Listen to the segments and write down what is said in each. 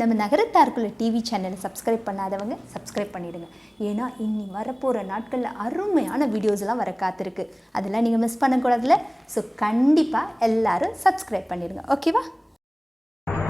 நம்ம நகரத்தாருக்குள்ள டிவி சேனலை சப்ஸ்கிரைப் பண்ணாதவங்க சப்ஸ்கிரைப் பண்ணிடுங்க. ஏன்னா இன்னி வரப்போகிற நாட்களில் அருமையான வீடியோஸ்லாம் வர காத்திருக்கு. அதெல்லாம் நீங்கள் மிஸ் பண்ணக்கூடாதுல ஸோ கண்டிப்பாக எல்லாரும் சப்ஸ்கிரைப் பண்ணிடுங்க. ஓகேவா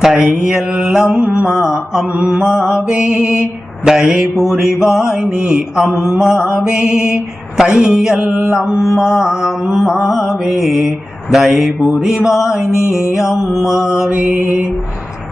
தையல்லம்மா அம்மாவே தயை புரிவாய் நீ அம்மாவே. தையல்லம்மா அம்மாவே தயை புரிவாய் நீ அம்மாவே.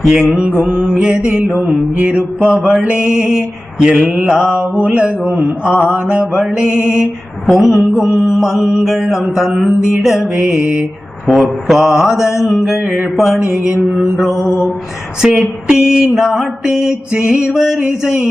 எங்கும் எதிலும் இருப்பவளே எல்லா உலகும் ஆனவளே பொங்கும் மங்களம் தந்திடவே பொற்பாதங்கள் பணிகின்றோ. செட்டி நாட்டு சீர்வரிசை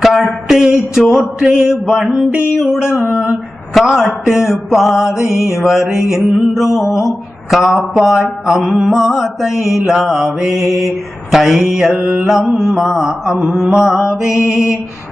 கட்டு சோற்று வண்டியுடன் காட்டு பாதை வருகின்றோம். காப்பாய் அம்மா தைலாவே தையல் அம்மா அம்மாவே.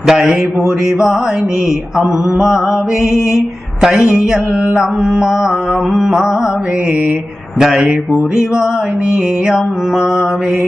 தைபுரிவாய் நீ அம்மாவே தையல் அம்மா அம்மாவே. தைபுரிவாய் நீ அம்மாவே.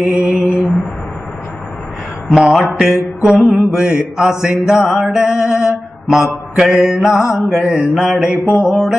மாட்டு கொம்பு அசைந்தாட மக்கள் நாங்கள் நடை போட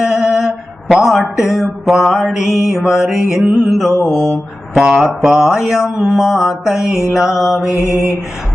பாட்டு பாடி வருகின்றோம். பார்ப்பாயம்மா தைலாவே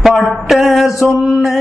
பட்ட சொன்ன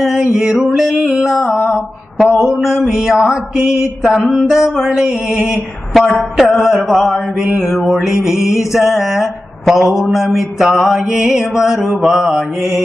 இருளெல்லாம் பௌர்ணமியாக்கி தந்தவளே பட்டவர் வாழ்வில் ஒளி வீச பௌர்ணமி தாயே வருவாயே.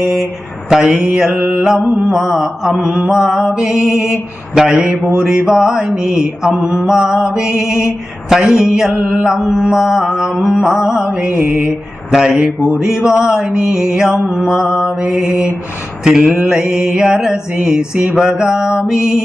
தையல்லம்மா அம்மாவே. தயபுரிவாய் நீ அம்மாவே. தையல்லம்மா அம்மாவே. தயபுரிவாய் நீ அம்மாவே. தில்லை அரசி சிவகாமி.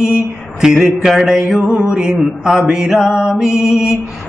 திருக்கடையூரின் அபிராமி.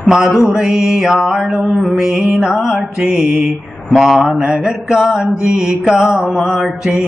மதுரை ஆளும் மீனாட்சி. மாநகர் காஞ்சி காமாட்சி